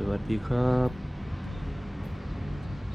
สวัสดีครับ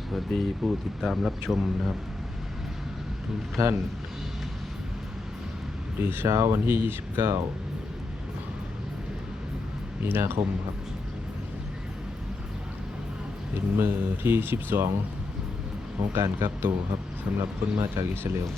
สวัสดีผู้ติดตามรับชมนะครับ ทุกท่าน ดีเช้าวันที่ 29 มีนาคมครับ เป็นมือที่ 12 ของการกักตัวครับสำหรับคนมาจากอิสราเอล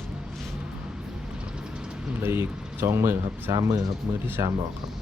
เลยอีกสองมือครับสามมือครับ มือที่สามบอกครับ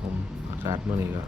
ผม อากาศเมื่อนี้ก็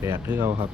แดดที่เราครับ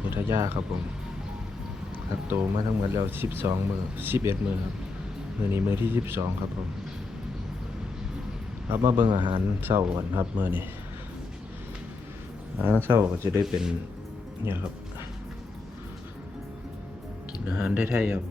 พุทธยาครับผมกักตัวมาทั้งหมดแล้วสิบสองมือสิบเอ็ดมือครับมือนี้มือที่สิบสองครับผมครับมาเบิ่งอาหารเช้าก่อนครับมือนี้อาหารเช้าก็จะได้เป็นเนี่ยครับ กินอาหารได้ไทยครับ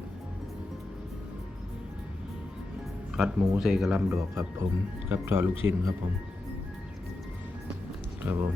ผัดหมูใส่กระลำดอกครับผมกับทอดลูกชิ้นครับผม ครับผม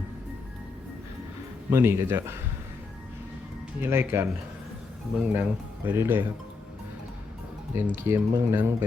เมื่อนี้ก็จะนี่รายการเมืองหนังไปเรื่อยๆครับเล่นเกมเมืองหนังไป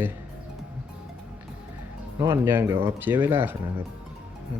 นอนอย่างเดี๋ยวเอาเสียเวลาขนาดครับ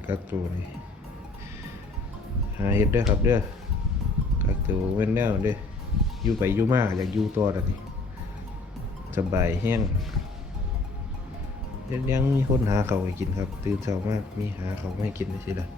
กักตัวนี่หาเห็ดด้อครับเด้อกักตัวเว้นแนวเด้ออยู่ไปอยู่มากอยากอยู่ตัวแล้วนี่สบายแห้งยังยังมีคนหาเขาให้กินครับ ตื่นเช้ามากมีหาเขาให้กินนี่สิล่ะ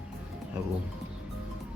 ครับผม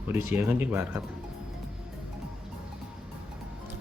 บริเสียเงินจักบาทครับ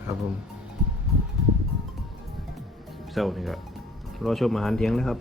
ครับผมเศร้านี่ก็รอชมอาหารเที่ยงนะครับ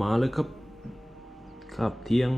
มาเลยครับครับเที่ยง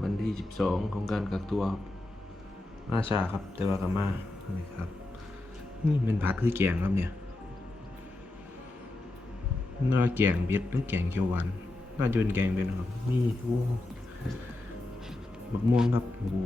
วันที่ 12 ของการกักตัวครับมาชาครับ แต่ว่ากับมานี่ครับ นี่เป็นผัดคือแกงครับเนี่ย น่าแกงเบ็ดหรือแกงเขียวหวานน่าจะเป็นแกงเบ็ดนะครับ นี่โอ้บักม่วงครับโอ้โห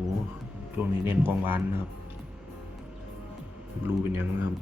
ช่วงนี้เน้นของหวานนะครับรู้เป็นยังนะครับ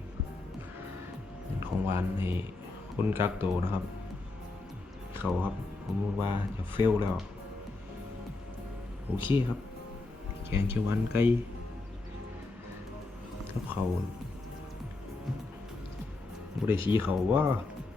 เน้นของหวานให้คนกักโตนะครับ เขาครับ ผมว่าจะเฟลแล้ว โอเคครับ แกงเขียวหวานไก่กับเขาบได้ชี้เขาว่า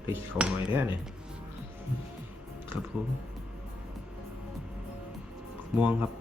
ไปเขาหน่อยแท้เนี่ยครับผมม่วงครับ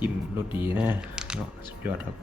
จิ้มรสดีน่เนาะสุดยอดครับ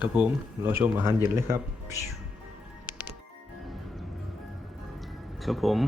ครับผมรอชมอาหารเย็นเลยครับ ครับผม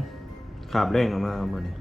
ขาบแรงออกมาเมื่อนี้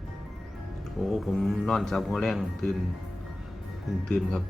โอ้ผมนอนซับหัวแรงตื่นเพิ่งตื่นครับ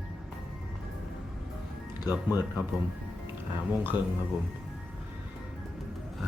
เกือบมืดครับผมหาโมงครึ่งครับผม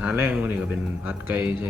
าหารแรกวันนี้ก็เป็นผัดไก่ใส่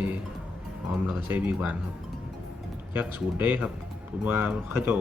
หอมแล้วก็ใส่บีกหวานครับยักษ์สูตรได้ครับ ผมว่าเข้าเจ้า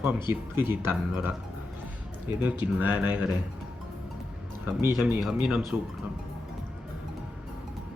ความคิดคือที่ตันแล้วละเลือกกินอะไรอะไรก็ได้ครับมีชำนีครับมีน้ำซุปครับ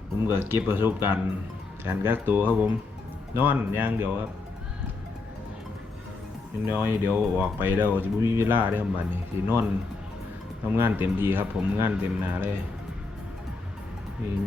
ผมก็เก็บประสบการณ์การกักตัวครับผมนอนอย่างเดียวครับน้อยเดี๋ยวออกไปแล้วจะไม่มีเวลาได้ครับบัดนี้ที่นอนทำงานเต็มที่ครับ ผมงานเต็มหนาเลย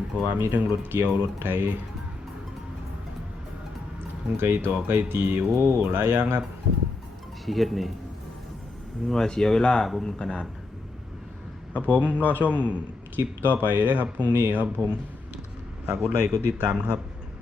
เพราะว่ามีทั้งรถเกี่ยวรถไถทั้งไก่ต่อไก่ตีโอ้หลายอย่างครับชีเฮ็ดนี่มันว่าเสียเวลาผมขนาด ครับผมรอชมคลิปต่อไปได้ครับพรุ่งนี้ครับผมฝากกดไลค์กดติดตามนะครับ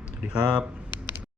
สวัสดีครับ